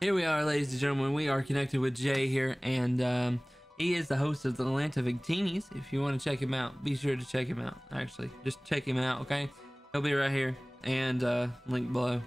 Here we are, ladies and gentlemen. We are connected with Jay here, and um, he is the host of the Atlanta Victinis. If you want to check him out, be sure to check him out. Actually, just check him out, okay? He'll be right here, and uh, link below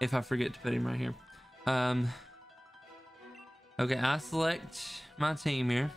if I forget to put him right here. Um, okay, I select my team here.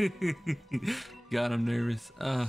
God, I'm nervous. Uh,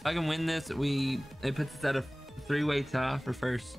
if I can win this, we it puts us at a three-way tie for first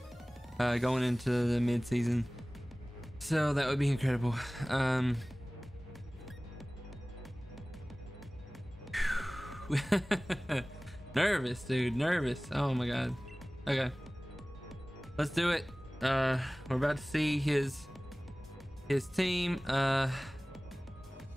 uh, going into the mid-season. So that would be incredible. Um, nervous, dude. Nervous. Oh my god. Okay. Let's do it. Uh, we're about to see his his team. Uh,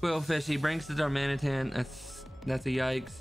Qwilfish. He brings the Darmanitan. That's that's a yikes.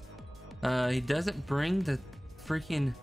Uh, he doesn't bring the freaking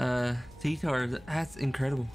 uh T-Tar. That's incredible.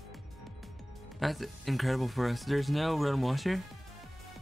That's incredible for us. There's no run Washer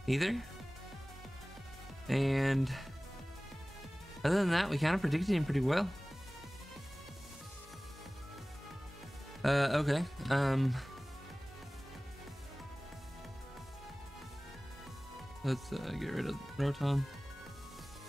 either. And other than that, we kind of predicted him pretty well. Uh, okay. Um, let's uh, get rid of Rotom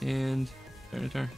and Tyranitar.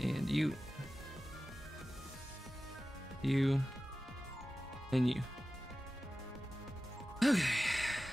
And you, you, and you. Okay.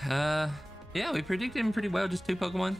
Uh, yeah, we predicted him pretty well. Just two Pokemon.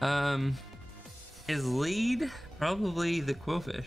Um, his lead probably the Qwilfish.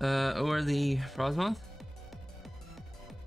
Uh, or the Frosmoth.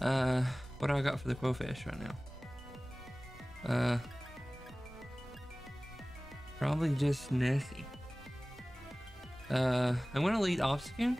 Uh, what do I got for the Qwilfish right now? Uh, probably just Nessie. Uh, I'm gonna lead Obstagoon.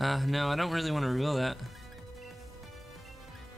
Uh, no, I don't really want to reveal that.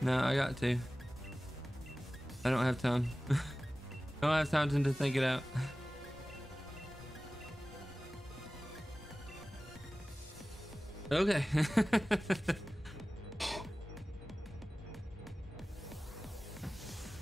No, I got to. I don't have time. I don't have time to think it out. Okay.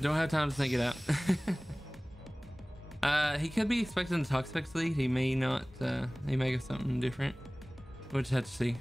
don't have time to think it out. uh, he could be expecting the Toxapex lead. He may not. Uh, he may get something different. We'll just have to see.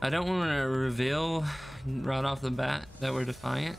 I don't want to reveal right off the bat that we're defiant.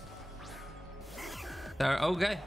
okay.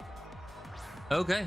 Okay.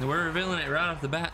We're revealing it right off the bat.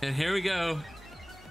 And here we go.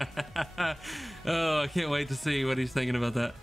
oh, I can't wait to see what he's thinking about that.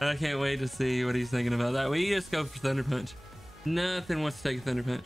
I can't wait to see what he's thinking about that. We just go for Thunder Punch. Nothing wants to take a Thunder Punch.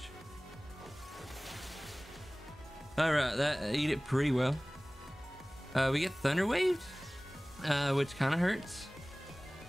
All right, that eat it pretty well. Uh, we get Thunder Waved, uh, which kind of hurts.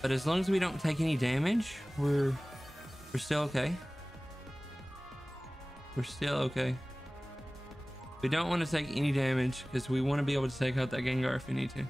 But as long as we don't take any damage, we're we're still okay. We're still okay. We don't want to take any damage because we want to be able to take out that Gengar if we need to.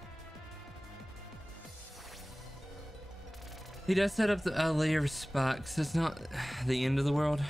He does set up the uh, layer of spikes. It's not the end of the world.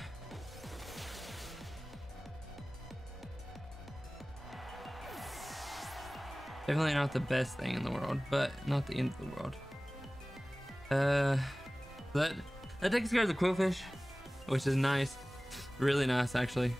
Definitely not the best thing in the world, but not the end of the world. Uh, that that takes care of the Qwilfish, which is nice, really nice actually.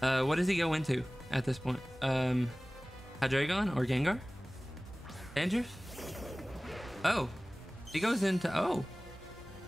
Uh, what does he go into at this point? Um, Hydreigon or Gengar? Dandruff? Oh, he goes into oh,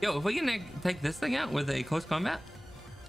yo, if we can take this thing out with a close combat,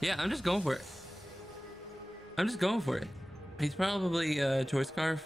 yeah, I'm just going for it. I'm just going for it. He's probably uh, Choice Scarf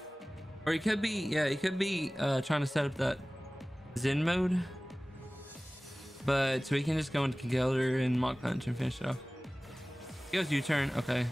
or he could be, yeah, he could be uh, trying to set up that Zen mode. But so we can just go into Conkeldurr and Mach Punch and finish it off. He goes U-turn. Okay.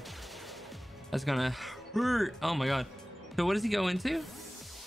That's gonna hurt. Oh my god. So what does he go into?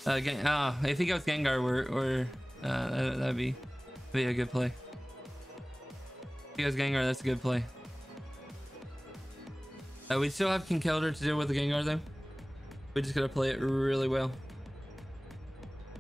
Uh, ah, if he goes Gengar, or uh, that, would be, be a good play. If he goes Gengar, that's a good play. Uh, we still have King Conkeldurr to deal with the Gengar though. We just gotta play it really well.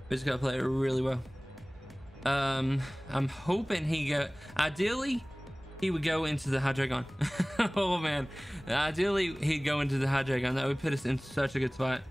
We just gotta play it really well. Um, I'm hoping he go. Ideally, he would go into the Hydreigon. oh man, ideally he'd go into the Hydreigon. That would put us in such a good spot.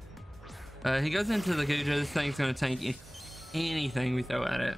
Uh, he goes into the Goodra. This thing's gonna tank anything we throw at it.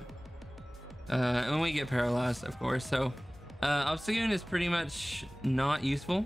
Uh, and we get paralyzed, of course. So, uh, Obstagoon is pretty much not useful.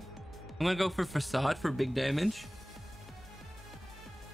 I'm gonna go for Facade for big damage.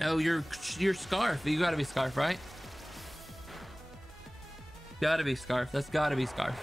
Oh, your your scarf. You gotta be scarf, right? Gotta be scarf. That's gotta be scarf.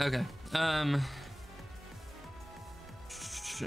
Okay. Um.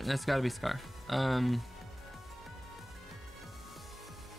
That's gotta be scarf. Um.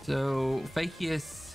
So Fakius.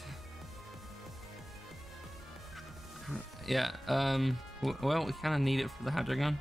Yeah. Um. Well, we kind of need it for the Hydreigon.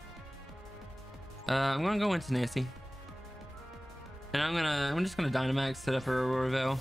Uh, I'm gonna go into Nancy. And I'm gonna, I'm just gonna Dynamax, set up for Aurora Veil,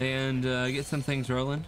and uh, get some things rolling.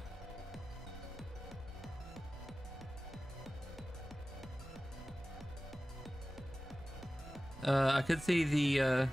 Uh, I could see the uh,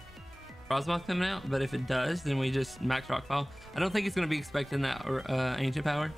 Frosmoth coming out, but if it does, then we just Max Rockfall. I don't think it's gonna be expecting that uh, Ancient Power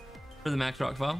for the Max Rockfall.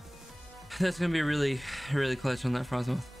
That's gonna be really, really clutch on that Frosmoth.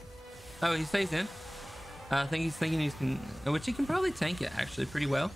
Oh, he stays in. Uh, I think he's thinking he's can, which he can probably tank it actually pretty well.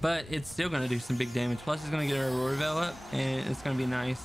But it's still gonna do some big damage. Plus, he's gonna get our Aurora Veil up, and it's gonna be nice.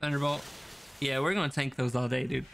Thunderbolt. Yeah, we're gonna tank those all day, dude.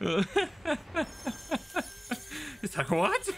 it's like what?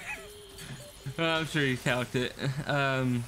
I'm sure you calced it. Um,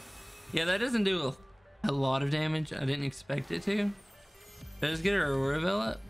yeah, that doesn't do a, lot of damage. I didn't expect it to. Let's get our Aurora Veil up,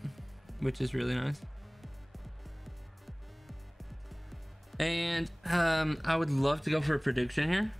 which is really nice. And um, I would love to go for a prediction here.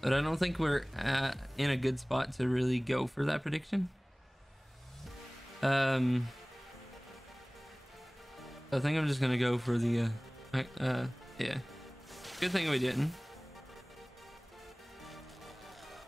But I don't think we're uh, in a good spot to really go for that prediction. Um, I think I'm just gonna go for the, uh, uh, yeah. Good thing we didn't.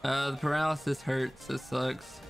Uh, the paralysis hurts. It sucks.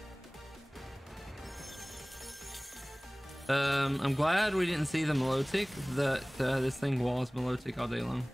Um, I'm glad we didn't see the Milotic. That uh, this thing walls Milotic all day long.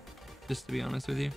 Just to be honest with you.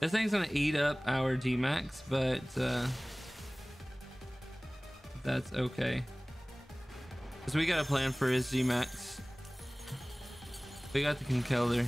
This thing's gonna eat up our G-Max, but uh, that's okay. Cause we got a plan for his G-Max. We got the Conkeldurr.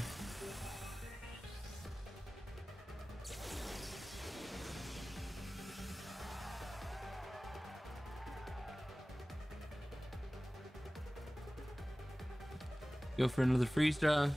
Go for another freeze dry.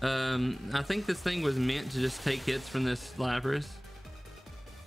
Um, I think this thing was meant to just take hits from this Lapras.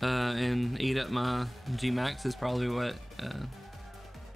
Uh, and eat up my G-Max is probably what, uh,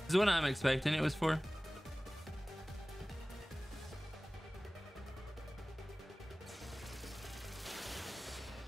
is what I'm expecting it was for.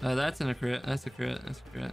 Uh, that's an a crit. That's a crit. That's a crit.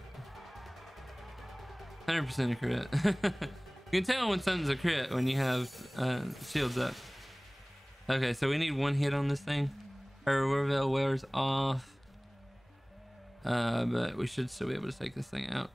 100% a crit. you can tell when something's a crit when you have uh, shields up. Okay, so we need one hit on this thing. Aurora Veil wears off. Uh, but we should still be able to take this thing out.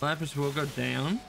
Lapras will go down.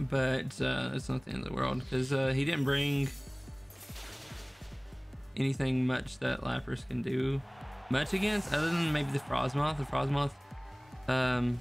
But uh, it's not the end of the world because uh, he didn't bring anything much that Lapras can do much against other than maybe the Frosmoth. The Frosmoth um,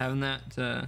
having that uh,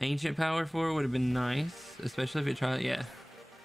ancient power for would have been nice, especially if it tried. Yeah.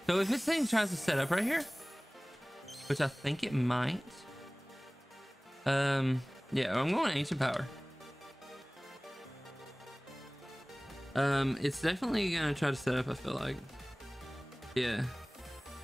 So if this thing tries to set up right here, which I think it might. Um, yeah, I'm going ancient power. Um, it's definitely gonna try to set up. I feel like. Yeah.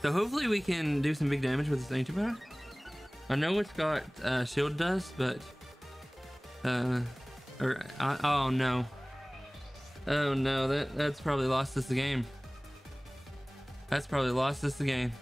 So hopefully we can do some big damage with this ancient power. I know it's got uh, shield dust, but uh, or uh, oh no, oh no, that that's probably lost us the game. That's probably lost us the game.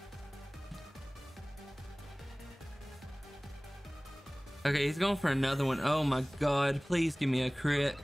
Okay, he's going for another one. Oh my god, please give me a crit.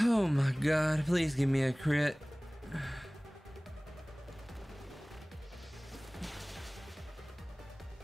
Oh my god, please give me a crit.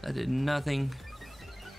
That did nothing.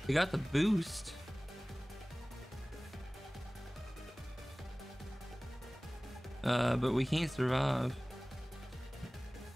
We got the boost. Uh, but we can't survive.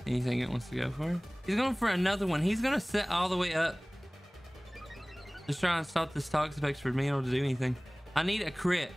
Anything it wants to go for? He's going for another one. He's gonna sit all the way up. Just trying to stop this Toxapex from being to do anything. I need a crit.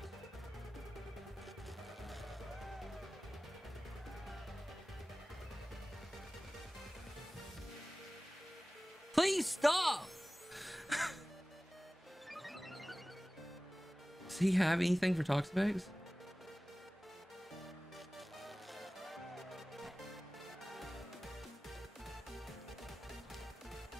He have anything for Toxapex?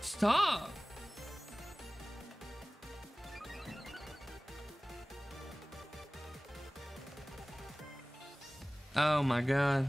Stop! Oh my god.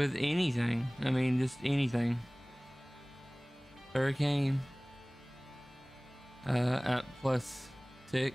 With anything. I mean, just anything. Hurricane. Uh, at plus six.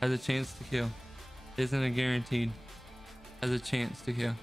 Has a chance to kill. Isn't a guaranteed. Has a chance to kill.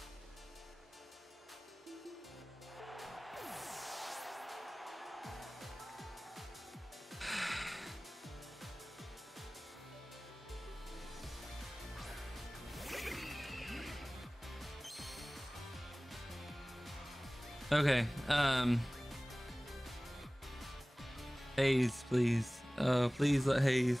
Haze, please. Uh, please let Haze.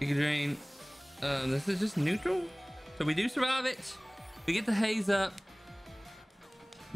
You can drain. Um, this is just neutral. So we do survive it. We get the Haze up.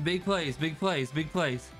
Big plays, big plays, big plays.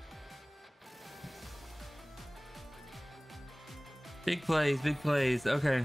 Big plays, big plays. Okay.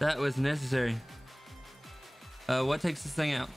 That was necessary. Uh, what takes this thing out?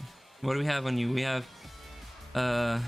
What do we have on you? We have uh,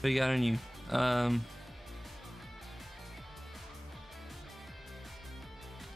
what you got on you? Um,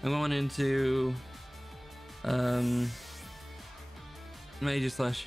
I'm going into um, Major Slash.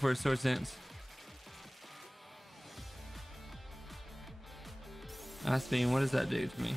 For a sword dance. Aspine, what does that do to me?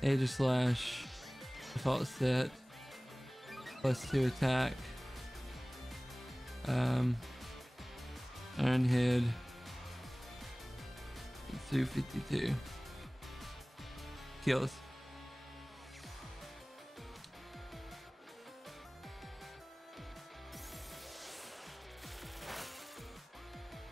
Aegislash, default set, plus two attack, um, Iron Head, 252, kills.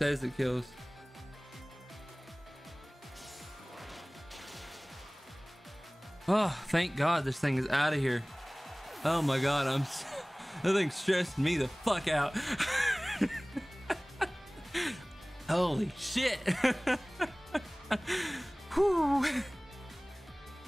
Says it kills. Oh, thank God this thing is out of here. Oh my God, I'm. that thing stressed me the fuck out. Holy shit.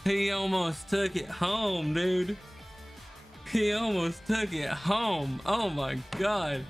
He almost took it home, dude. He almost took it home. Oh my God.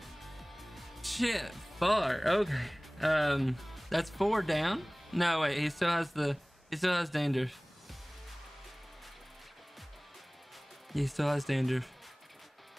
Shit far. Okay. Um, that's four down. No, wait. He still has the. He still has dandruff. He still has dandruff.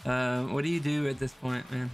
Um, what do you do at this point, man?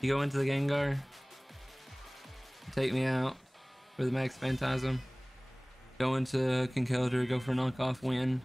You go into the Gengar. Take me out for the Max Phantasm. Go into Conkeldurr, go for a knockoff win.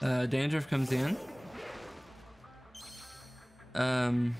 Uh, Dandruff comes in. Um,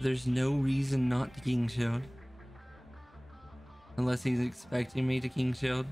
there's no reason not to King Shield. Unless he's expecting me to King Shield.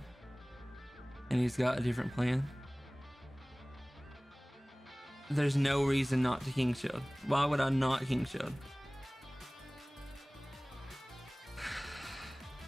And he's got a different plan. There's no reason not to King Shield. Why would I not King Shield?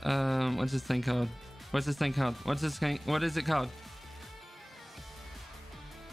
Um, what's this thing called? What's this thing called? What's this thing? What is it called?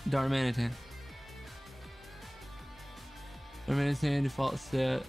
Darmanitan. Darmanitan default set.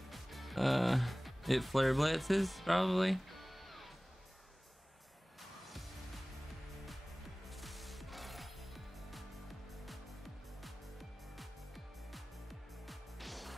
Uh, it flare blitzes probably.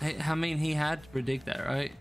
I, mean, he had to predict that, right?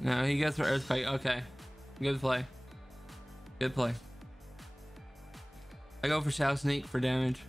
No, he goes for Earthquake. Okay. Good play. Good play. I go for Shadow Sneak for damage.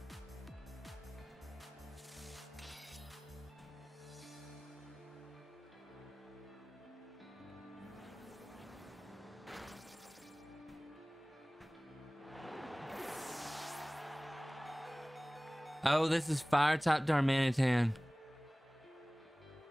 Oh, this is Fire type Darmanitan.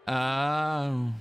Oh.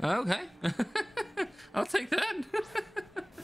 Okay. I'll take that.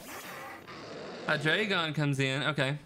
A Dragon comes in. Okay.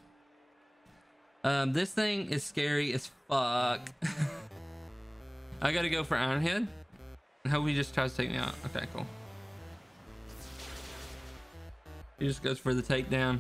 Um, this thing is scary as fuck. I gotta go for Ironhead. I hope he just tries to take me out. Okay, cool. He just goes for the takedown.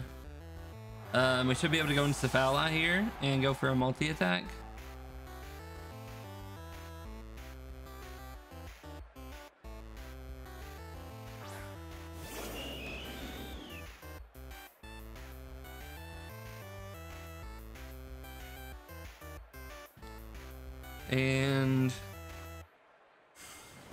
Um, we should be able to go into Silvally here and go for a multi-attack.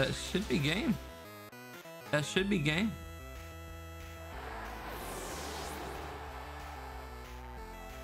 That should be game. That should be game.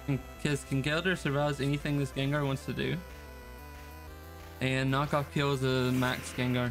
Because Conkeldurr survives anything this Gengar wants to do. And knockoff kills a max Gengar.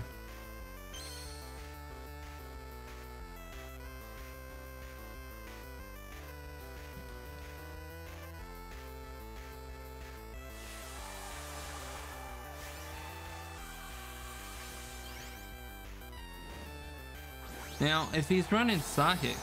Now, if he's running Psychic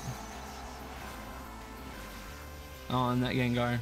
oh, on that Gengar,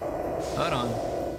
hold on.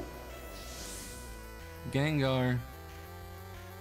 Gengar,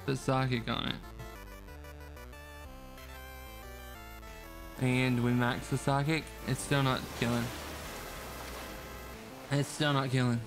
put Psychic on it. And we max the Psychic, it's still not killing. It's still not killing.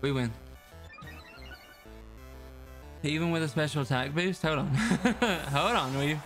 We win. Even with a special attack boost? Hold on. Hold on, we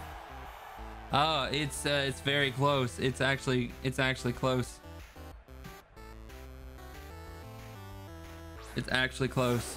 Oh, it's uh, it's very close. It's actually it's actually close. It's actually close.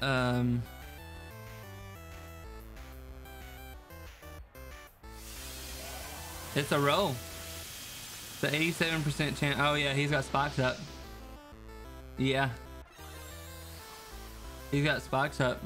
Um It's a roll. The 87% chance. Oh yeah, he's got spots up. Yeah. He's got spikes up.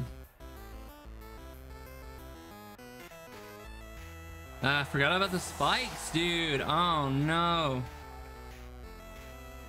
I forgot about the spikes, dude. Oh no.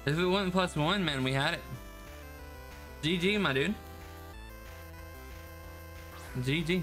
If it wasn't plus one, man, we had it. GG, my dude. GG.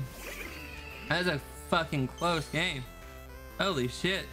That's a fucking close game. Holy shit.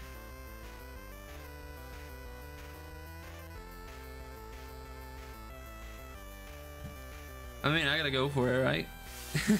I mean, I gotta go for it, right?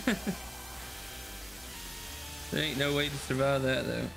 there ain't no way to survive that, though.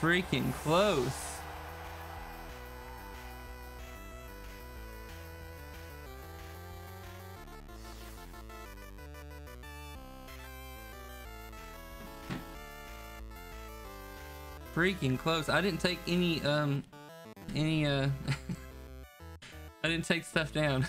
Freaking close. Freaking close. I didn't take any, um, any, uh... I didn't take stuff down.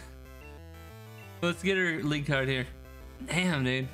Let's get her league card here. Damn, dude.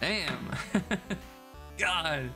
Damn. God.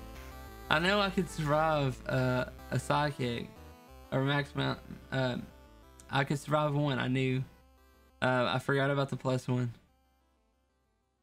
I know I could survive uh, a sidekick or max mount. Uh, I could survive one. I knew. Uh, I forgot about the plus one.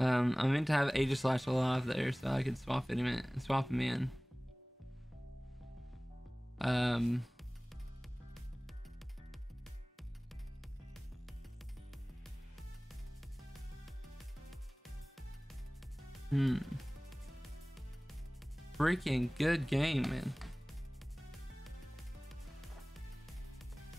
Um, I meant to have Aegislash alive there so I could swap him in. Swap him in. Um. Hmm. Freaking good game, man.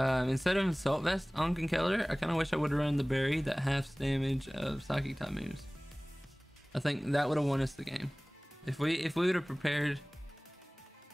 Um, instead of Assault Vest on Conkeldurr, I kind of wish I would have run the Berry that halves damage of Psychic type moves. I think that would have won us the game. If we if we would have prepared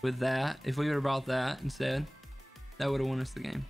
with that. If we would have brought that instead, that would have won us the game.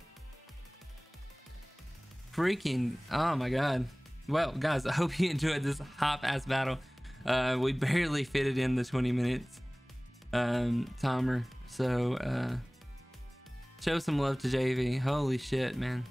Freaking, oh my god. Well, guys, I hope you enjoyed this hop ass battle. Uh, we barely fitted in the 20 minutes um, timer. So, uh, show some love to JV. Holy shit, man.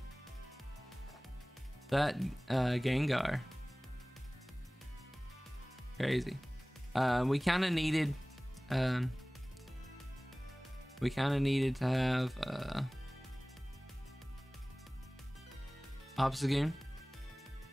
That uh, Gengar. Crazy. Uh, we kind of needed. Um, we kind of needed to have uh, Obstagoon.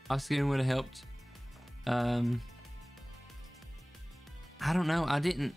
Obstagoon would have helped. Um, I don't know. I didn't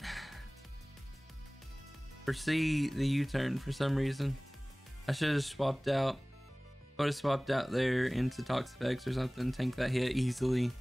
foresee the U-turn for some reason. I should have swapped out. I would have swapped out there into Toxapex or something, tank that hit easily.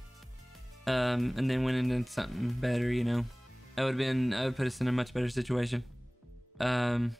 Um, and then went into something better, you know. That would have been, I would put us in a much better situation. Um,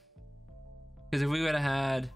because if we would have had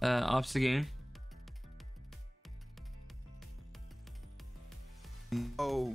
uh, Obstagoon, Oh,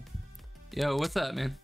yo, what's up, man?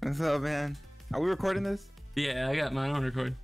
what's up, man? Are we recording this? Yeah, I got mine on record.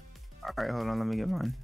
All right, hold on. Let me get mine.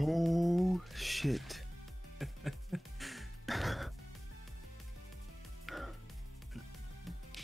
Oh shit.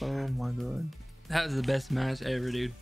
oh my god. That was the best match ever, dude.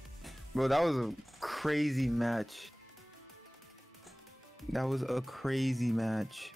Bro, that was a crazy match. That was a crazy match.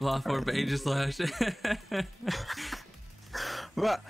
Law for Alright. Aegislash. But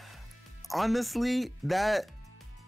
honestly, that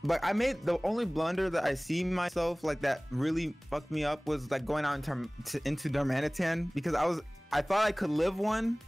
but I made the only blunder that I see myself like that really fucked me up was like going out into, to, into Darmanitan because I was I thought I could live one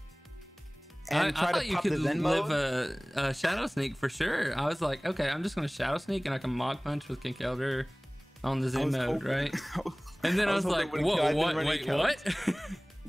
I, I and try thought to you pop could live mode. a, a Shadow Sneak for sure. I was like, okay, I'm just gonna Shadow Sneak and I can Mach Punch with King Conkeldurr on the I Zen mode, hoping- right? And then I was, hoping like, when it whoa, I what? Wait, what?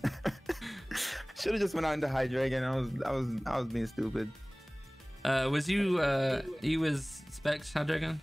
Should have just went out into Hydreigon. I was I was I was being stupid. uh, was you uh, you was Specs Hydreigon?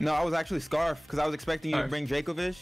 No, I was actually Scarf because I was expecting you Scarf. to bring Dracovish,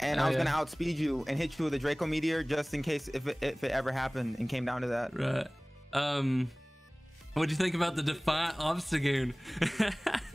and Oh, I was yeah. gonna outspeed you and hit you with a Draco Meteor just in case if it, if it ever happened and came down to that. Right. Um, what'd you think about the Defiant Obstagoon?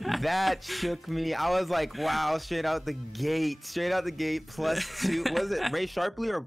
that shook me. I was like, wow, straight out the gate, straight out the gate, plus two. was it Ray Sharply or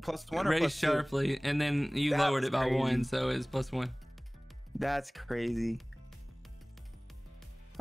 plus one or Ray plus two? sharply, and then you That lowered it by crazy. one, so it's plus one. That's crazy.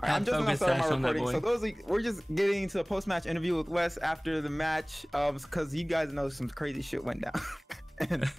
All right, I'm just gonna start my recording. So those we're just getting into a post-match interview with Wes after the match, um, because you guys know some crazy shit went down, and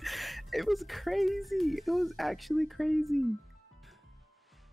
it was crazy. It was actually crazy.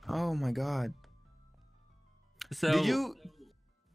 Oh my god. So Did you?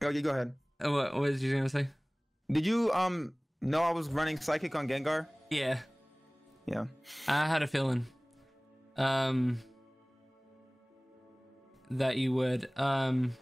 Okay, go ahead. uh, What, what was you gonna say? Did you um know I was running psychic on Gengar? Yeah, Yeah. I had a feeling. Um, that you would. Um,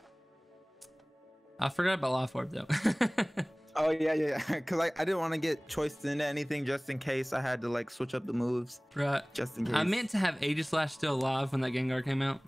I forgot about Life Orb though. Oh yeah, yeah, yeah. Cause I, I didn't want to get choiced into anything just in case I had to like switch up the moves right. just in case. I meant to have Aegislash still alive when that Gengar came out.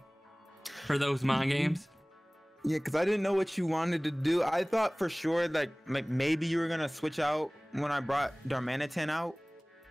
For those mind Mhm. games. Yeah, because I didn't know what you wanted to do. I thought for sure like, like maybe you were gonna switch out when I brought Darmanitan out,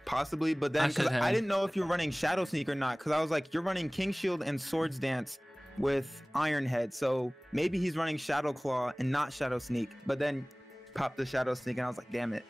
possibly. But then because I, didn't know if you were running Shadow Sneak or not. Because I was like, you're running King Shield and Swords Dance with Iron Head, so maybe he's running Shadow Claw and not Shadow Sneak. But then popped the Shadow Sneak, and I was like, damn it.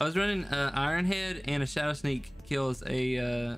I was running uh, Iron Head and a Shadow Sneak kills a uh,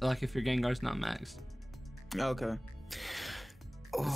like if your Gengar's not maxed. Okay.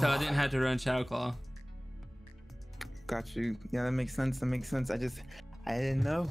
So I didn't have to run Shadow Claw. Got you. Yeah, that makes sense. That makes sense. I just, I didn't know.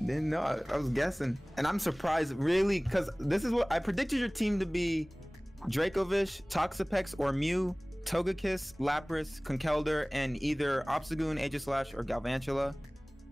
Didn't know. I, I was guessing, and I'm surprised, really, because this is what I predicted your team to be: Dracovish, Toxapex, or Mew, Togekiss, Lapras, Conkeldurr, and either Obstagoon, Aegislash, or Galvantula.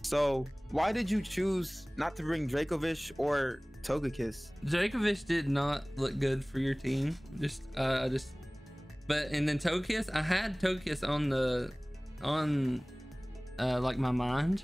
So why did you choose not to bring Dracovish or Togekiss? Dracovish did not look good for your team. Just uh I just but and then Togekiss, I had Togekiss on the on uh like my mind.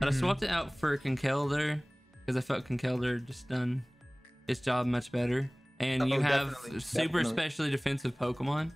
But Mhm. I swapped it out for Conkeldurr because I felt Conkeldurr just done its job much better. And you Oh, have definitely, super definitely. specially defensive Pokemon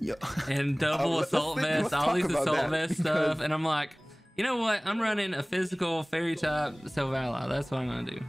Yo. and double assault vest, all these assault vest stuff, and I'm like, you know what? I'm running a physical fairy type Silvally. That's what I'm gonna do.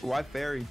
Why Fairy?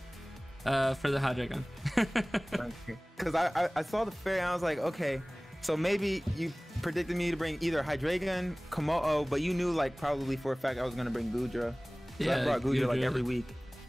Uh, for the Hydreigon. Because I, I I saw the fairy and I was like, okay, so maybe you predicted me to bring either Hydreigon, Komodo, but you knew like probably for a fact I was gonna bring Goodra. So I brought Goodra like every week.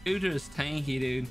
Goodra's tanky, dude.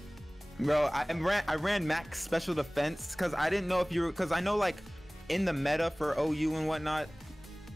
Bro, I ran I ran max special defense because I didn't know if you were because I know like in the meta for OU and whatnot,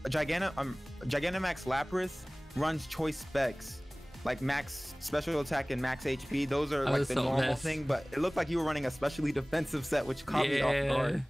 Giganta um Gigantamax Lapras runs choice specs like max special attack and max HP. Those are like the so normal thing, but it looked like you were running a specially defensive set, which caught me off guard.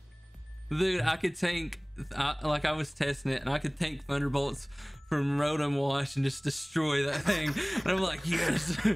Dude, I could tank, I, like I was testing it, and I could tank Thunderbolts from Rotom Wash and just destroy that thing. and I'm like, yes.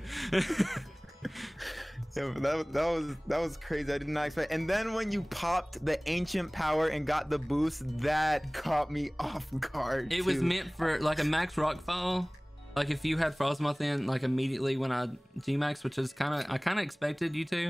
Yeah, that, was- that was that was crazy. I did not expect. And then when you popped the ancient power and got the boost, that caught me off guard. it was meant for like a max rockfall. Like if you had Frosmoth in, like immediately when I G-Max, which is kind of, I kind of expected you to.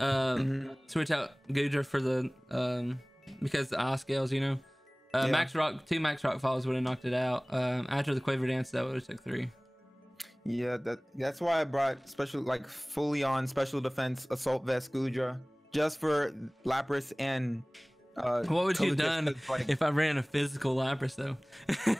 Um, Mhm. switch out Goodra for the um because the Ice Scales, you know. Uh, Yeah. Max Rock, two Max Rock falls would have knocked it out. Um, after the Quiver Dance, that would have took three. Yeah, that that's why I brought special like fully on special defense assault vest Goodra just for Lapras and. Uh, What would you done like, if I ran a physical Lapras though?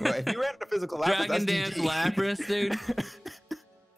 well, if you ran a physical Lapras, Dragon Dance. Lapras, dude.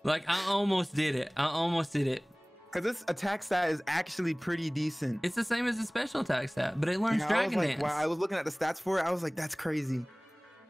Like I almost did it. I almost did it. Cause this attack stat is actually pretty decent. It's the same as the special attack stat, but it learns Yeah, I was Dragon like, Dance. wow, I was looking at the stats for it. I was like, that's crazy.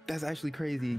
That's actually crazy.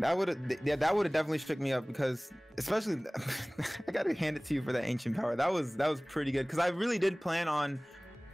That would have, yeah, that would have definitely shook me up because, especially, I gotta hand it to you for that ancient power. That was that was pretty good because I really did plan on,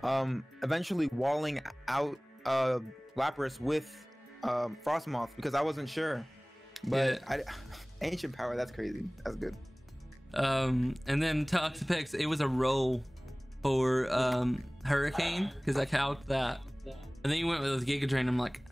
um, eventually walling out uh Lapras with um Frosmoth because I wasn't sure, but I, ancient power. That's crazy. That's good. Um, and then Toxapex, it was a roll for um Hurricane because I calced that, and then you went with Giga Drain. I'm like,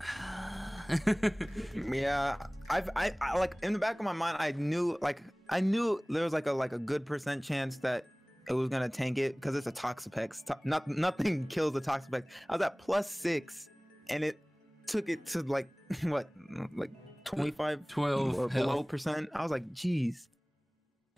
Yeah, I've I, I like in the back of my mind I knew like I knew there was like a like a good percent chance that it was gonna tank it because it's a Toxapex. To- not nothing kills the Toxapex. I was at plus six, and it took it to like what like 25 12 or below percent. I was like, geez,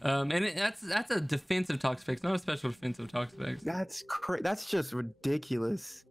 um, and it, that's that's a defensive Toxapex, not a special defensive Toxapex. that's cra- That's just ridiculous.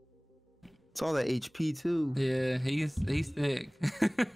It's all that HP too. Yeah, he's he's thick.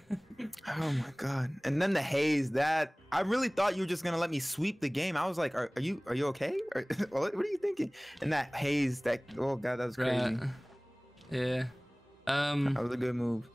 Oh my god! And then the haze. That I really thought you were just gonna let me sweep the game. I was like, "Are, are you are you okay? Or, what, what are you thinking?" And that haze. That oh god, that was crazy. right. Yeah. Um. That was a good move.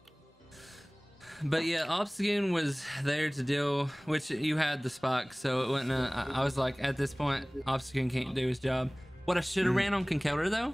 But yeah, Obstagoon was there to deal, which you had the spike, so it wasn't. A, I, I was like, at this point, Obstagoon can't do his job. What I should have mm. ran on Conkeldurr though,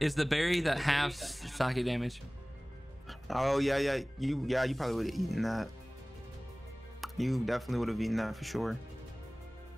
is the berry that halves psychic damage. Oh yeah, yeah. You yeah, you probably would have eaten that. You definitely would have eaten that for sure.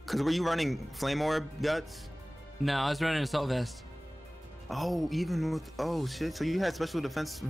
Cause were you running flame orb guts? No, I was running assault vest. Oh, even with oh shit. So you had special defense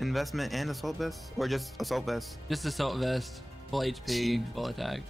investment and assault vest, or just assault vest? Just assault vest, full HP, full attack.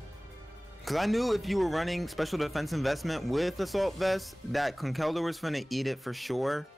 Because I knew if you were running special defense investment with assault vest, that Conkeldurr was gonna eat it for sure.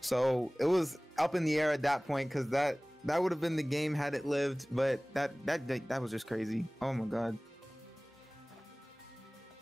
So it was up in the air at that point because that that would have been the game had it lived. But that that that, that was just crazy. Oh my god.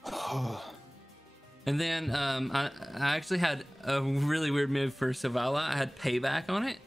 Oh. And then um, I, I actually had a really weird move for Silvally. I had payback on it.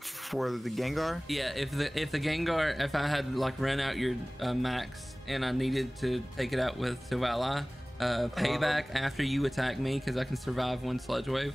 For the Gengar. Yeah, if the if the Gengar, if I had like run out your uh, max and I needed to take it out with Silvally, uh, payback after you attack me because I can survive one Sludge Wave,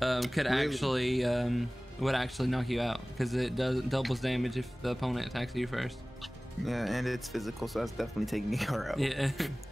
um, could Really? actually um, would actually knock you out because it does doubles damage if the opponent attacks you first. Yeah, and it's physical, so that's definitely taking Gengar out. Yeah,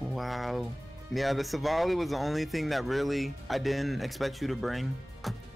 Wow. Yeah, the Silvally was the only thing that really I didn't expect you to bring.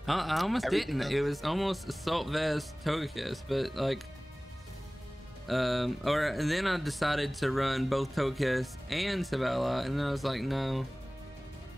I, I almost Everything didn't. else- It was almost Assault Vest Togekiss, but like. Um, or and then I decided to run both Togekiss and Silvally, and then I was like, no,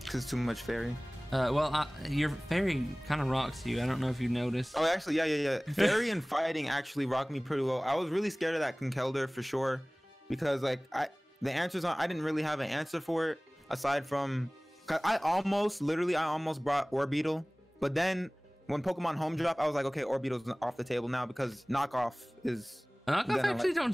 Cause it's too much fairy. Uh, well, I, your fairy kind of rocks you. I don't know if you noticed. Oh, actually, yeah, yeah, yeah. Fairy and fighting actually rocked me pretty well. I was really scared of that Conkeldurr for sure, because like I, the answers on, I didn't really have an answer for it aside from, 'cause I almost, literally, I almost brought Orbeetle, but then when Pokemon Home Drop, I was like, okay, Orbeetle's off the table now because knockoff is Knockoff actually like- don't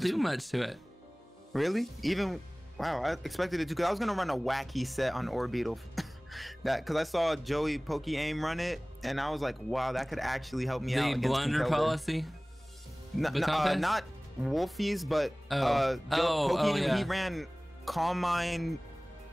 do much to it. really even Wow, I expected it to because I was gonna run a wacky set on Orbeetle. that because I saw Joey Pokey Aim run it, and I was like, wow, that could actually help me out. The blunder policy. N- n- Baton uh, not Wolfies, but Oh. uh, Joe, Oh, Pokey, oh, he ran Calm Mind,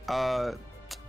uh,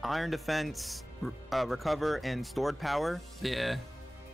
Iron Defense, uh, Recover, and Stored Power. Yeah.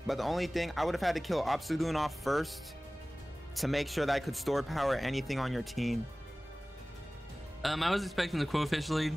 But the only thing I would have had to kill Obstagoon off first to make sure that I could store power anything on your team. Um, I was expecting the Qwilfish lead.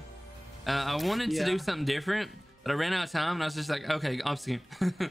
Uh, I wanted Yeah. to do something different, but I ran out of time, and I was just like, okay, Obstagoon. Because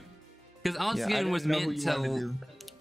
Yeah, I Obstagoon didn't was meant you wanted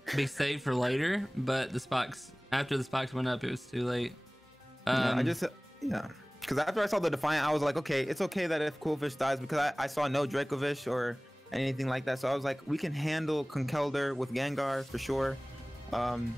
to be saved for later, but the spikes after the spikes went up, it was too late. Yeah, I Um, just yeah. Because after I saw the Defiant, I was like, okay, it's okay that if Qwilfish dies because I, I saw no Dracovish or anything like that. So I was like, we can handle Conkeldurr with Gengar for sure. Um,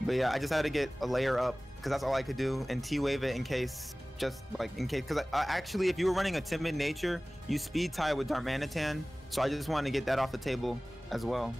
but yeah, I just had to get a layer up because that's all I could do and T-wave it in case, just like in case. Because actually, if you were running a Timid Nature, you speed tie with Darmanitan. So I just wanted to get that off the table as well.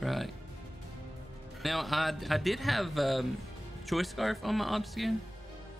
right. Now I I did have um, choice scarf on my Obstagoon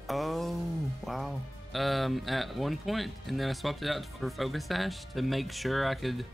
Oh wow. um, at one point, and then I swapped it out for Focus Sash to make sure I could,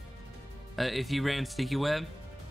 uh, if you ran Sticky Web,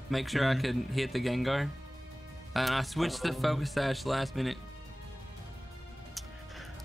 make sure I Mhm. could hit the Gengar. And I switched to Oh. Focus Sash last minute.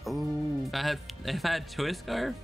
Oh, If I had if I had Choice Scarf,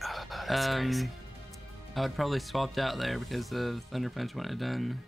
that's um, crazy. I would probably swapped out there because the Thunder Punch wouldn't have done.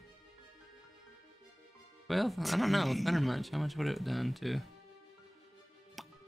Well, I don't know. Thunder Punch, how much would it have done to?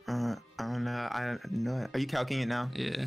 Uh, I don't know. I don't know. Are you calculating it now? Yeah.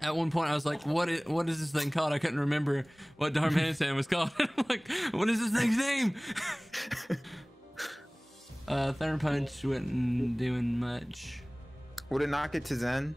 At one point, I was like, "What is what is this thing called?" I couldn't remember what Darmanitan was called. I'm like, "What is this thing's name?" uh, Thunder Punch wasn't doing much. Would it knock it to Zen?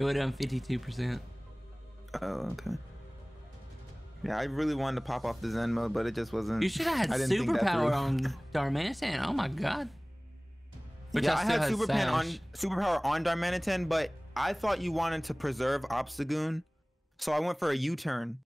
It would have done 52%. Oh, okay. Yeah, I really wanted to pop off the Zen mode, but it just wasn't. You should have had I didn't think that superpower on Darmanitan. Oh my god. Which yeah, I, still had super pen on superpower on Darmanitan, but I thought you wanted to preserve Obstagoon, so I went for a U-turn.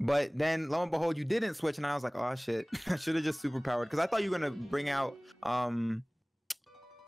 But then, lo and behold, you didn't switch, and I was like, "Oh shit! I should have just superpowered." Because I thought you were gonna bring out um,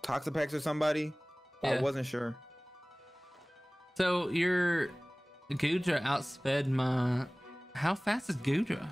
Toxapex or somebody. Yeah. I wasn't sure. So your Goodra outsped my. How fast is Goodra?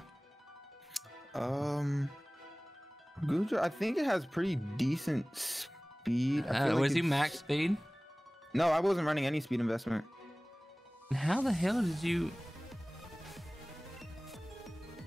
Um, Goodra, I think it has pretty decent speed. I Uh, feel like was he max speed? No, I wasn't running any speed investment. How the hell did you?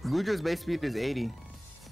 Goodra's base speed is 80.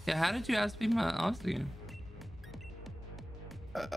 Yeah, how did you outspeed my Obstagoon? Uh,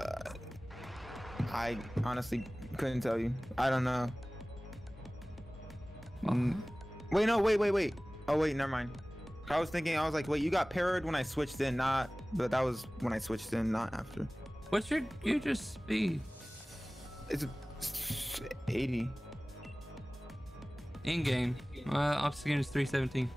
I honestly couldn't tell you. I don't know. Mm, Wait, no, wait, wait, wait. Oh, wait, never mind. I was thinking, I was like, wait, you got parried when I switched in, not, but that was when I switched in, not after. What's your you just speed It's 80. in game? My Obstagoon is 317.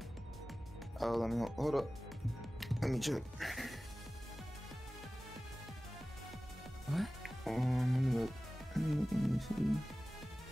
Oh, let me hold up. Let me check. What? Um, let me look. Let me look, let me see.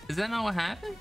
Is that not what happened?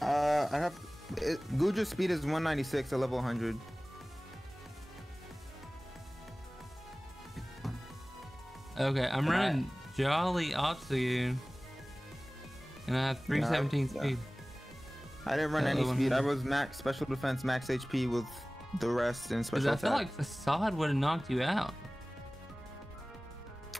Uh, I have. It, speed is 196 at level 100. Okay, I'm And I- running Jolly Obstagoon, and I have 317 yeah. speed. I didn't run Uh, any speed. I was max special defense, max HP with the rest and special I feel like Facade would have knocked you out.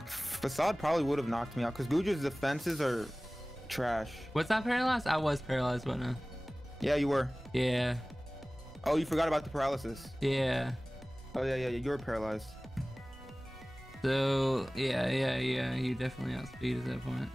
Facade probably would have knocked me out because Goodra's defenses are trash. Was I paralyzed? I was paralyzed, wasn't I? Yeah, you were. Yeah, Oh, you forgot about the paralysis. yeah. Oh yeah, yeah, yeah. You were paralyzed. So yeah, yeah, yeah. You definitely outspeed at that point.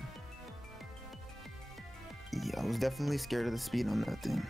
Yeah, I was definitely scared of the speed on that thing.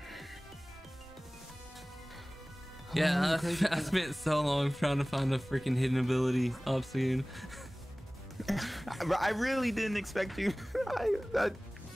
Yeah, Oh, crazy. I, I spent so long trying to find a freaking hidden ability Obstagoon. I, I really didn't expect you. I,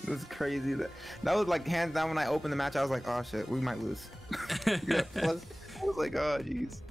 that was crazy. That that was like hands down when I opened the match. I was like, oh shit, we might lose. yeah, plus, I was like, oh jeez,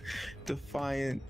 defiant.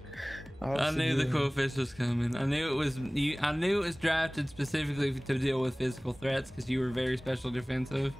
I knew the Obsidian. Qwilfish was coming. I knew it was. You, I knew it was drafted specifically to deal with physical threats because you were very special defensive,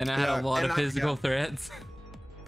and I had a lot of I- physical yeah. threats.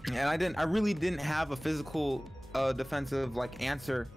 and I didn't. I really didn't have a physical, uh, defensive like answer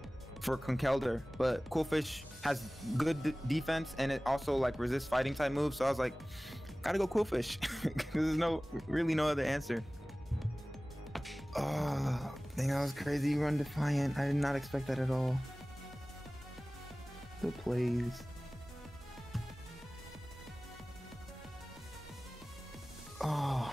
for Conkeldurr, but Qwilfish has good d- defense and it also like resists fighting type moves. So I was like, gotta go Qwilfish because there's no really no other answer. Oh, dang, that was crazy. You run Defiant. I did not expect that at all. The plays. Oh,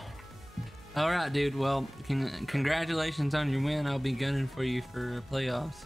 All right, dude. Well, con- congratulations on your win. I'll be gunning for you for playoffs.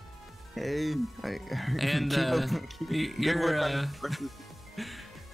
Hey. I, And, uh, keep- you're, uh,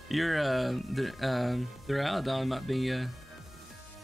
Your uh, the um, the Ralladon might be uh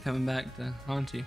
coming back to haunt you.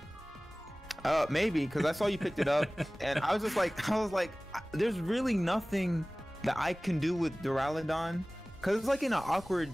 Uh, maybe because I saw you picked it up, and I was just like, I was like, there's really nothing that I can do with Duraludon, because it's like in an awkward,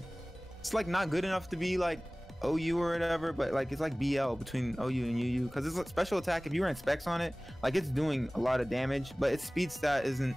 it's like not good enough to be like OU or whatever, but like it's like BL between OU and UU, because it's like special attack. If you ran specs on it, like it's doing a lot of damage, but its speed stat isn't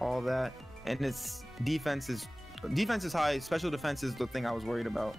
all that, and its defense is defense is high. Special defense is the thing I was worried about.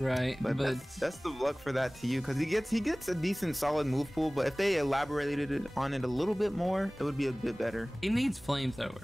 Right, But, but, that's, that's the luck for that to you because he gets he gets a decent solid move pool. But if they elaborated on it a little bit more, it would be a bit better. he needs flamethrower.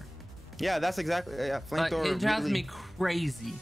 Yeah, that's exactly yeah. Like, Flamethrower. it drives really- me crazy.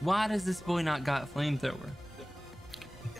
Why does this boy not got flamethrower?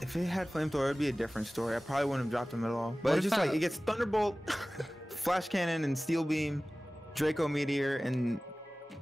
If it had flamethrower, it'd be a different story. I probably wouldn't have dropped him at all. But What it's just like it gets Thunderbolt, Flash Cannon, and Steel Beam, Draco Meteor, and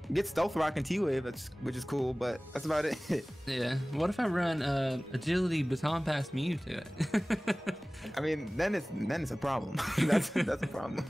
it gets Stealth Rock and T Wave. That's which is cool. But that's about it. Yeah. What if I run uh, agility baton pass Mew to it? I mean, then it's then it's a problem. that's that's a problem.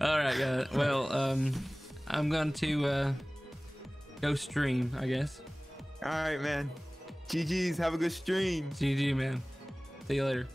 All right, guys. Well, um, I'm going to uh, go stream, I guess. All right, man. GG's. Have a good stream. GG, man. See you later.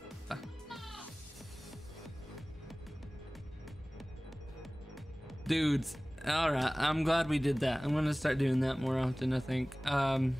Dudes, all right. I'm glad we did that. I'm gonna start doing that more often. I think. Um,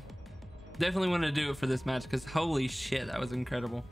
definitely want to do it for this match because holy shit, that was incredible.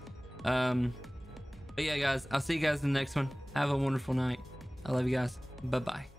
Um, but yeah, guys, I'll see you guys in the next one. Have a wonderful night. I love you guys. Bye bye.